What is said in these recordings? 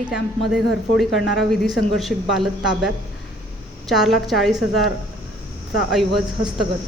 कॅम्पमध्ये घरफोडी करणारा विधी संघर्षित बालक ताब्यात चार लाख चाळीस हजारचा ऐवज हस्तगत.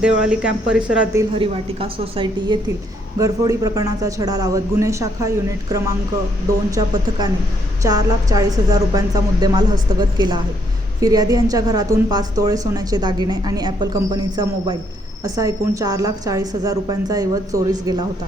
देवळाली कॅम्प परिसरातील हरिवाटिका सोसायटी येथील घरफोडी प्रकरणाचा छडा लावत गुन्हे शाखा युनिट क्रमांक दोनच्या पथकाने चार लाख चाळीस हजार रुपयांचा मुद्देमाल हस्तगत केला आहे. फिर्यादी यांच्या घरातून पाच तोळे सोन्याचे दागिने आणि ॲपल कंपनीचा मोबाईल असा एकूण चार लाख चाळीस हजार रुपयांचा ऐवज चोरीस गेला होता.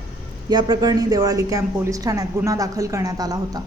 या प्रकरणी देवळाली कॅम्प पोलीस ठाण्यात गुन्हा दाखल करण्यात आला होता.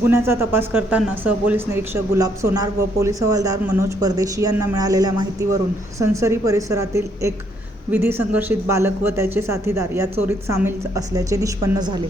गुन्ह्याचा तपास करताना सहपोलीस निरीक्षक गुलाब सोनार व पोलीस हवालदार मनोज परदेशी यांना मिळालेल्या माहितीवरून संसरी परिसरातील एक विधी संघर्षित बालक व त्याचे साथीदार या चोरीत सामील असल्याचे निष्पन्न झाले.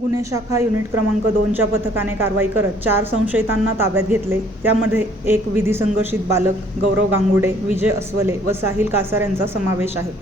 गुन्हे शाखा युनिट क्रमांक दोनच्या पथकाने कारवाई करत चार संशयितांना ताब्यात घेतले. त्यामध्ये एक विधी संघर्षित बालक गौरव गांगुडे विजय अस्वले व साहिल कासार यांचा समावेश आहे.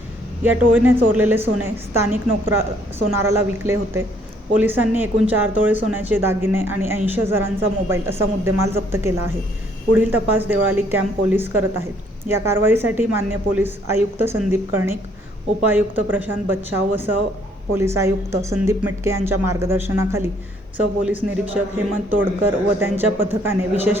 या टोळीने चोरलेले सोने स्थानिक नोकरा सोनाराला विकले होते. पोलिसांनी एकूण चार तोळे सोन्याचे दागिने आणि ऐंशी हजारांचा मोबाईल असा मुद्देमाल जप्त केला आहे. पुढील तपास देवळाली कॅम्प पोलीस करत आहेत. या कारवाईसाठी मान्य पोलीस आयुक्त संदीप कर्णिक उपायुक्त प्रशांत बच्छाव व सह पोलीस आयुक्त संदीप मिटके यांच्या मार्गदर्शनाखाली सह पोलीस निरीक्षक हेमंत तोडकर व त्यांच्या पथकाने विशेष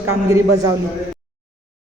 कामगिरी बजावली.